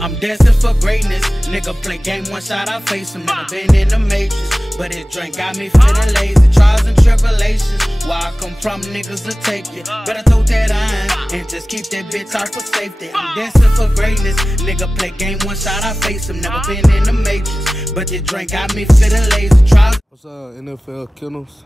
I'm dancing for greatness. Nigga play game one shot, I face him. Never been in the matrix. But this drink got me feeling lazy. Trials and tribulations. Where I come from, niggas will take it. Better throw that iron and just keep that bitch out for safety. I'm dancing for greatness. Nigga play game one shot, I face him. Never been in the matrix. But this drink got me feeling lazy. Trials. What's up, NFL Kennels?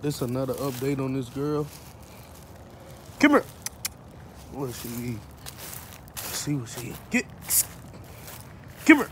This another update on this girl. Come here. What she eat? See what she. Get. Come here.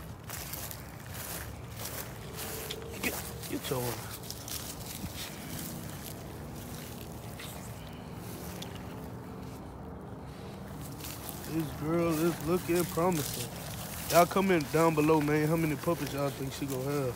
Get, get your. This girl is looking promising. Y'all comment down below, man. How many puppies y'all think she gonna have?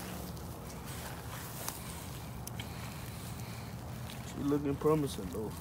She looking promising though.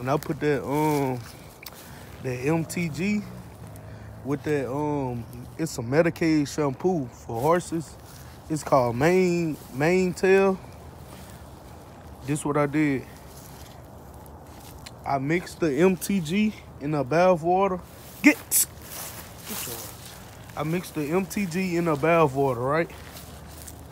When I put that um that MTG with that um it's a Medicaid shampoo for horses. It's called Mane 'n Tail. This what I did. I mixed the MTG in a bath water. Get. I mixed the MTG in a bath water, right?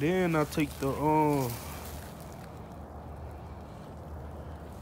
Then I take the um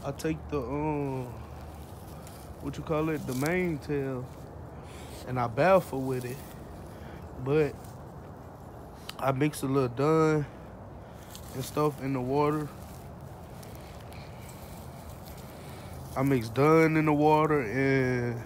I take the um what you call it, the main tail, and I baffle with it. But I mix a little Dawn and stuff in the water. I mix Dawn in the water and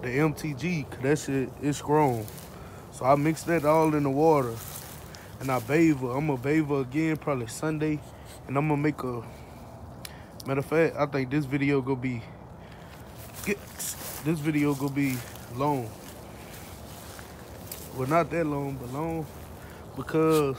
the MTG, cause that shit is grown. So I mix that all in the water and I bathe her. I'm gonna bathe her again probably Sunday, and I'm gonna make a. Matter of fact, I think this video gonna be. This video gonna be long. Well, not that long, but long because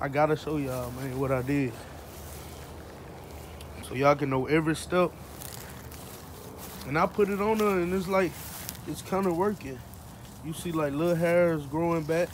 I gotta show y'all, man, what I did. So y'all can know every step. And I put it on her, and it's like it's kind of working. You see, like little hairs growing back.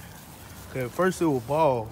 Okay, at first it was bald.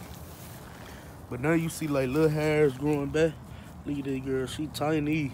But now you see like little hairs growing back. Look at this girl, she tiny.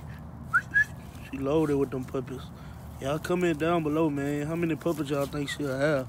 She loaded with them puppies. Y'all comment down below, man. How many puppies y'all think she'll have?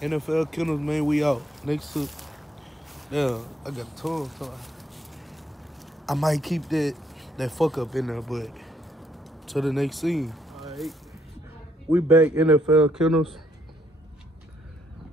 NFL Kennels, man, we out. Next to, yeah, I got a tongue. So I might keep that that fuck up in there, but to the next scene. All right, we back NFL Kennels.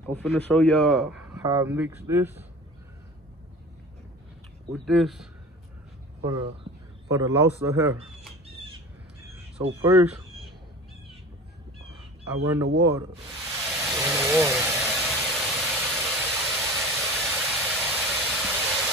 I'm finna show y'all how I mix this with this for the for the loss of hair. So first, I run the water. Run the water.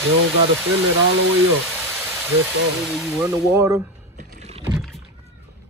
You don't gotta fill it all the way up. Just when you run the water,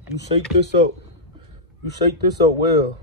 you shake this up. You shake this up well.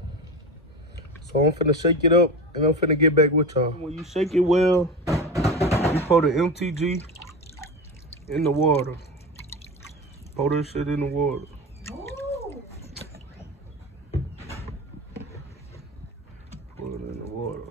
So I'm finna shake it up and I'm finna get back with y'all. When you shake it well, you pour the MTG in the water. Pour this shit in the water. Pour it in the water.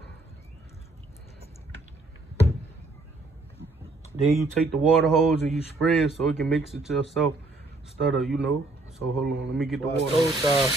Then you take the water hose and you spray it so it can mix it to itself. Stutter, you know. So hold on, let me get the water. I told y'all,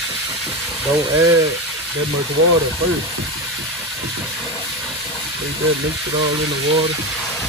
don't add that much water first. Take that, mix it all in the water.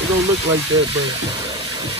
It don't look like that, but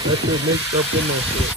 that shit mixed up in that shit.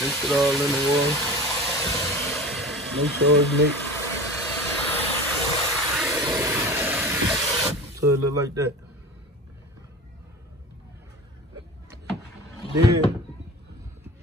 Mix it all in the water. Make sure it's mixed. So it look like that. Then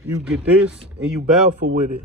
you get this and you baffle with it.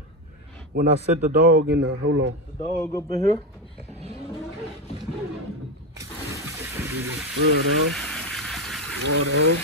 When I set the dog in there, hold on. The dog up in here. Down. Water out.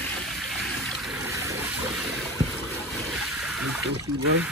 She right.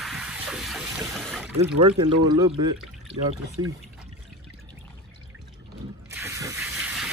It's working though a little bit. Y'all can see.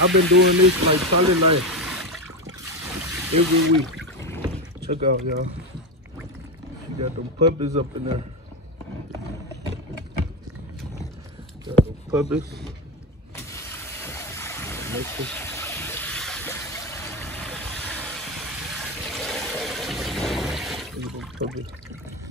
I've been doing this like probably like every week. Check out, y'all. You got them puppies up in there. Got them puppies.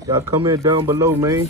Y'all comment down below, man.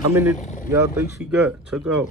How many y'all think she got? Check out.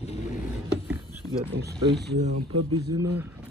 She got them Space Jam puppies in there.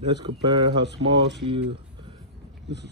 That's comparing how small she is. This is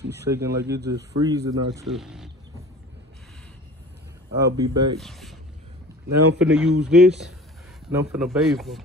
she's shaking like it's just freezing out here. I'll be back. Now I'm finna use this and I'm finna bathe them.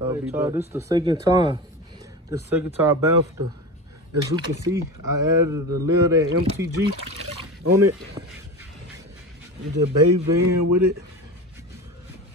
I'll be back. This is the second time. The second time her. As you can see, I added a little of that MTG on it. You just bathe in with it.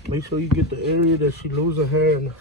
Make sure you get the area that she losing hair and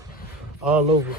all over.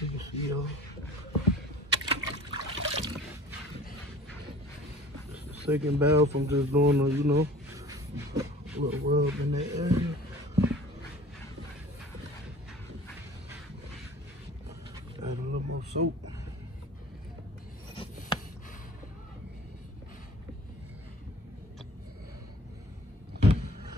You can see y'all. second bell from just doing a, you know, a little rub in that area. Add a little more soap.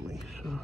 Make sure.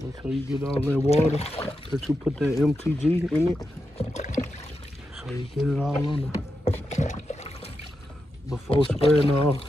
Make sure you get all that water that you put that MTG in it. So you get it all on there before spraying off.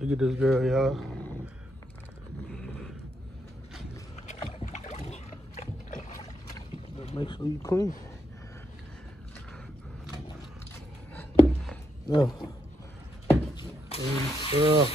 Look at this girl, y'all. Make sure you clean. No. Clean girl.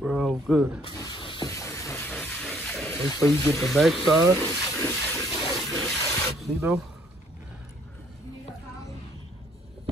Bro, good. Make sure you get the back side. See though?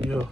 Yeah.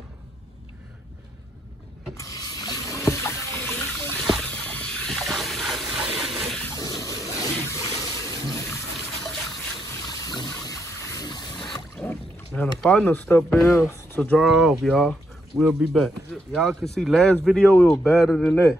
And the final step is to draw off, y'all. We'll be back. Y'all can see last video, it was better than that.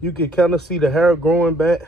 You can kind of see the hair growing back.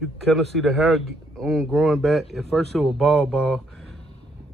You can kind of see the hair on um, growing back. At first it was ball ball,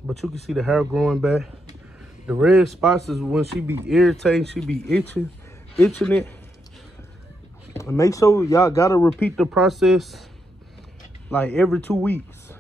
but you can see the hair growing back. The red spots is when she be irritating, she be itching, itching it. And make sure y'all gotta repeat the process like every two weeks.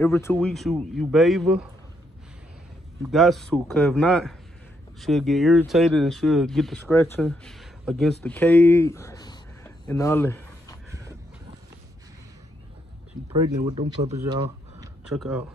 Every two weeks you, you bathe her. You got to, cause if not, she'll get irritated and she'll get the scratching against the cage and all that. She pregnant with them puppies, y'all. Check out.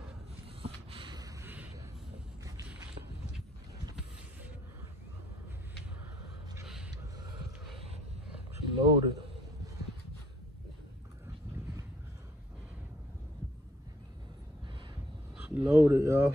She loaded. She loaded, y'all.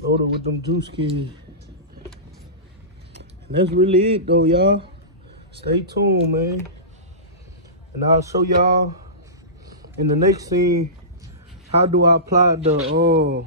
Loaded with them juice keys. And that's really it though, y'all. Stay tuned, man. And I'll show y'all in the next scene how do I apply the uh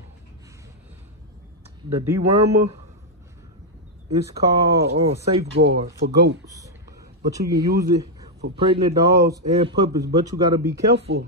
the dewormer. It's called uh, Safeguard for goats. but you can use it for pregnant dogs and puppies. But you gotta be careful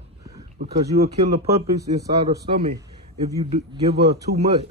because you will kill the puppies inside her stomach if you give her too much.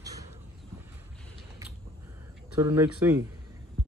To the next scene.